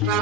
இசையில்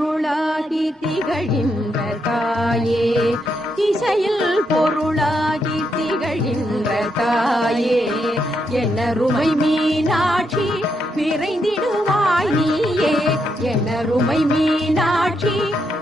பொருளாகி திகழ்கின்ற தாயே இசையில் பொருளாகி திகழ்கின்ற தாயே என்ன ருமை மீனாட்சி விரைந்திடுவாய் நீயே. என்ன ருமை மீனாட்சி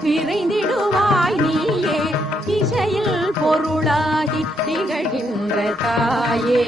விரைந்திடுவாய் நீயே. இசையில் பொருளாகி திகழ்கின்ற தாயே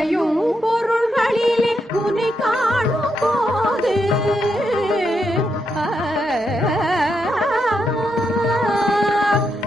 நிறையும் பொருள்களிலே உனை காணும் போது.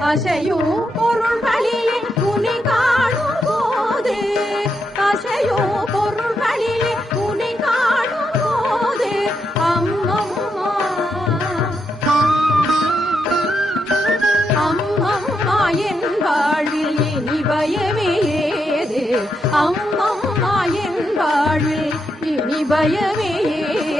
அசையும் பொருள்களிலே உனை காணும் போது. அசையும் பொருள்களிலே உனை காணும் போது. அம்மம்மா. அம்மம்மா என் வாழ்வில் இனி பயமே ஏது? பயமே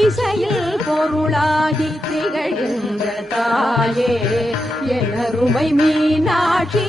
இசையில் பொருளாகி திகழ்கின்ற தாயே எனருமை மீனாட்சி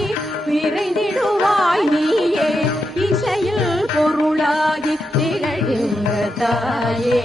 விரைந்திடுவாய் நீயே. இசையில் பொருளாகி திகழ்கின்ற தாயே.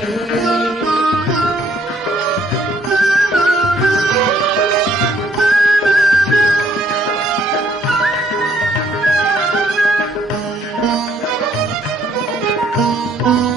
Thank you.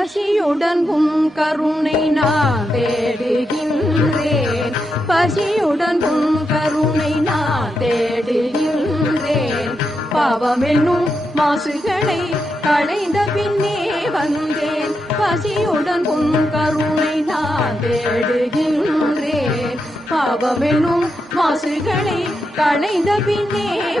உம் கருணை நான் தேடுகின்றேன். பசியுடன்கும் கருணை நான் தேடுகின்றேன். பாவமென்னும் மாசுகளை களைந்த பின்னே வந்தேன். பசியுடன் உம் கருணை நான் தேடுகின்றேன். பாவமென்னும் மாசுகளை களைந்த பின்னே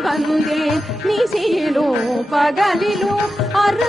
வந்தேன். நிசையிலும் பகலிலும் அருந்தவமே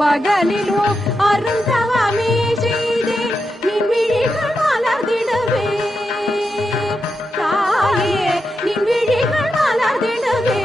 பகலிலோ அருந்தவமே செய்தே நிமிழிகள் மலர்ந்திடவே தாயே நின்விழிகள் மலர்ந்திடவே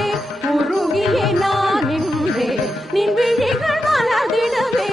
உருகியே நான் நின்றே நின்விழிகள் மலர்ந்திடவே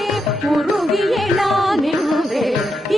உருகியே நான் நின்றே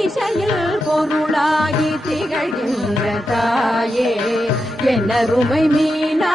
இசையில் பொருளாகி திகழ்கின்ற தாயே என்னருமை மீனா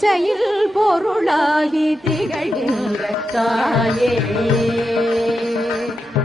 இசையில் பொருளாகி திகழ்கின்ற தாயே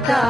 தா